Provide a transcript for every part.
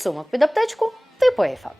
Підсумок під аптечку типу AFAC.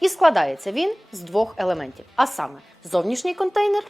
І складається він з двох елементів, а саме зовнішній контейнер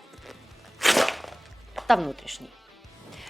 та внутрішній.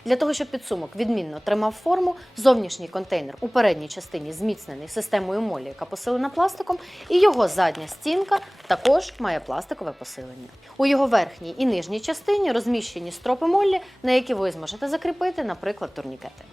Для того, щоб підсумок відмінно тримав форму, зовнішній контейнер у передній частині зміцнений системою молі, яка посилена пластиком, і його задня стінка також має пластикове посилення. У його верхній і нижній частині розміщені стропи моллі, на які ви зможете закріпити, наприклад, турнікети.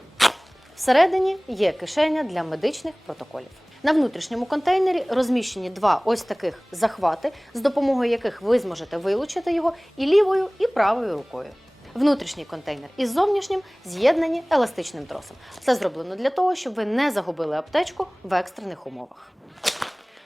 Всередині є кишеня для медичних протоколів. На внутрішньому контейнері розміщені два ось таких захвати, з допомогою яких ви зможете вилучити його і лівою, і правою рукою. Внутрішній контейнер із зовнішнім з'єднані еластичним тросом. Все зроблено для того, щоб ви не загубили аптечку в екстрених умовах.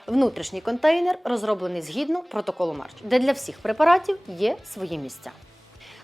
Внутрішній контейнер розроблений згідно протоколу Марч, де для всіх препаратів є свої місця.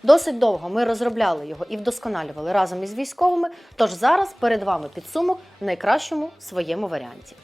Досить довго ми розробляли його і вдосконалювали разом із військовими. Тож зараз перед вами підсумок в найкращому своєму варіанті.